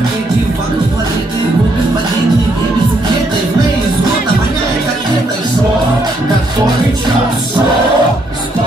Эти вокруг планеты губит падение Небес укеты, в ней злота воняет как это Шо, который час, Что?